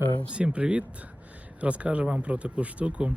Е, Всім привіт! Розкажу вам про таку штуку.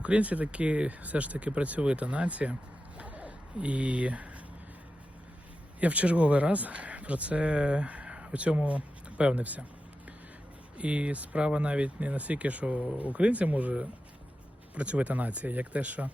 Українці такі все ж таки працьовита нація. І я в черговий раз про це у цьому впевнився. І справа навіть не настільки, що українці може працьовита нація, як те, що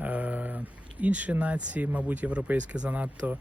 е, інші нації, мабуть, європейські, занадто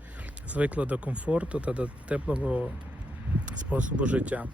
звикли до комфорту та до теплого способу життя.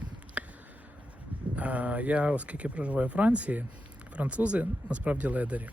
Я, оскільки проживаю у Франції, французи насправді ледарі.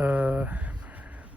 Е,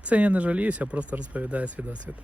Це я не жаліюся, просто розповідаю свій досвід.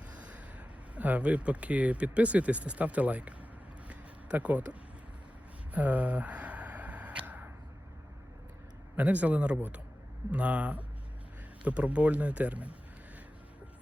Е, Ви поки підписуєтесь, то ставте лайк. Так от. е, Мене взяли на роботу на випробувальний термін.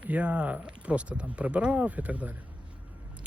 Я просто там прибирав і так далі.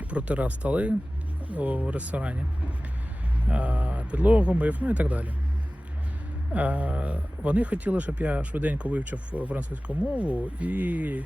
Протирав столи у ресторані підлогу мив, ну і так далі. Вони хотіли, щоб я швиденько вивчив французьку мову і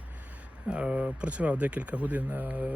працював декілька годин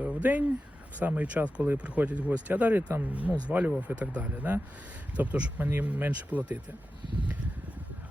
в день в самий час, коли приходять гості, а далі там ну, звалював і так далі. Да? Тобто, щоб мені менше платити.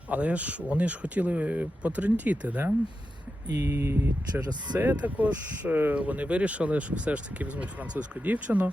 Але ж вони ж хотіли потрендіти, да? і через це також е, вони вирішили, що все ж таки візьмуть французьку дівчину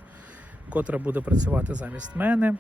котра буде працювати замість мене.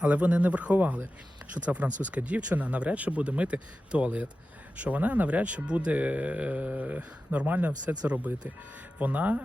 Але вони не врахували, що ця французька дівчина навряд чи буде мити туалет, що вона навряд чи буде е, нормально все це робити. Вона,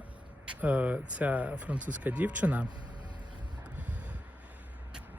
е, ця французька дівчина,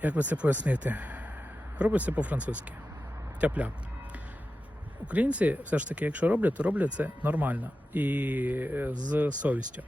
як би це пояснити, робить це по-французьки. Тяп-ляп. Українці все ж таки, якщо роблять, то роблять це нормально і е, з совістю.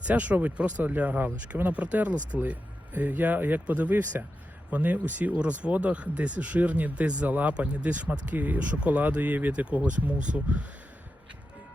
Ця ж робить просто для галочки. Вона протерла столи. Е, Я як подивився, вони усі у розводах, десь жирні, десь залапані, десь шматки шоколаду є від якогось мусу.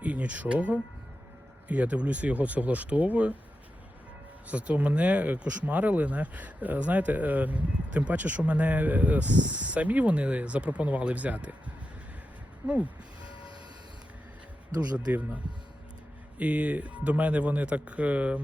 І нічого. Я дивлюся, його це влаштовує. Зато мене е, кошмарили. Не? Е, Знаєте, тим паче, що мене самі вони запропонували взяти. Ну, дуже дивно. І до мене вони так е,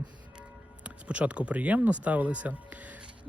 спочатку приємно ставилися.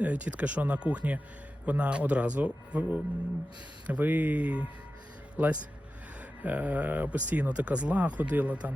Е, Тітка, що на кухні, вона одразу в- вилазь, е, постійно така зла ходила, там,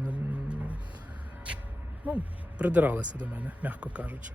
ну, придиралася до мене, м'яко кажучи.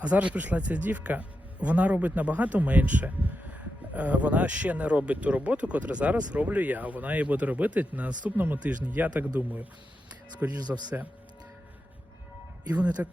А зараз прийшла ця дівка, вона робить набагато менше. Е, Вона ще не робить ту роботу, яку зараз роблю я. Вона її буде робити на наступному тижні, я так думаю, скоріш за все. І вони так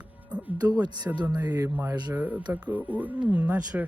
доця до неї майже, так, ну, наче,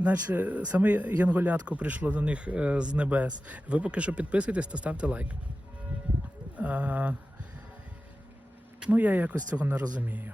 наче саме Янголятко прийшло до них е, з небес. Ви поки що підписуйтесь та ставте лайк. А, ну, я якось цього не розумію.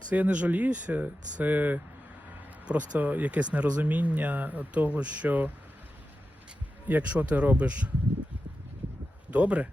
Це я не жаліюся, це просто якесь нерозуміння того, що якщо ти робиш добре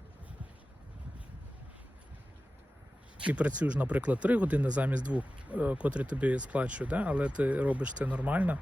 і працюєш, наприклад, 3 години замість двох, е, котрі тобі сплачують, да? але ти робиш це нормально,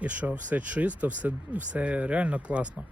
і що все чисто, все, все реально класно.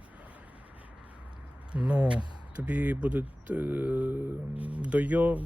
Ну, тобі будуть е, дойо,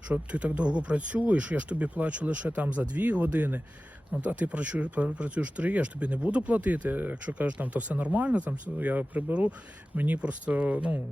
що ти так довго працюєш, я ж тобі плачу лише там за 2 години. Ну, а ти працюєш, три, я ж тобі не буду платити. Якщо кажеш, там то все нормально, там я приберу. Мені просто ну,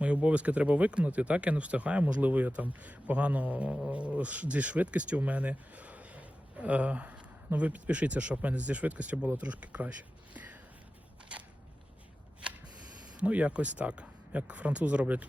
мої обов'язки треба виконати. Так, я не встигаю, можливо, я там погано зі швидкістю в мене. Е, ну, ви підпишіться, щоб в мене зі швидкістю було трошки краще. Ну, якось так. Як французи роблять.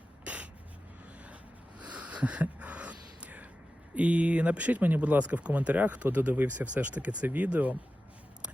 І напишіть мені, будь ласка, в коментарях, хто додивився все ж таки це відео.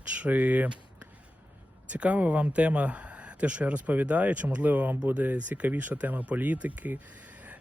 Чи цікава вам тема, те, що я розповідаю, чи можливо вам буде цікавіша тема політики.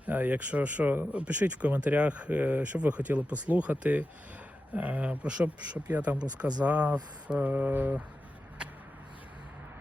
Е, Якщо що, пишіть в коментарях, е, що б ви хотіли послухати, е, про що щоб я там розказав.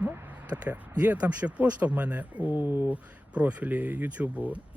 Ну, таке. Є там ще пошта в мене у профілі.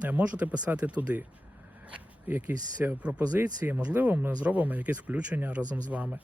Е, Можете писати туди якісь е, пропозиції, можливо, ми зробимо якесь включення разом з вами.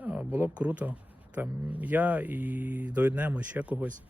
Е, Було б круто. Там я і доєднемо ще когось,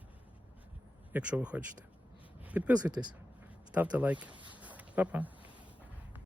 якщо ви хочете. Підписуйтесь, ставте лайки. Па-па.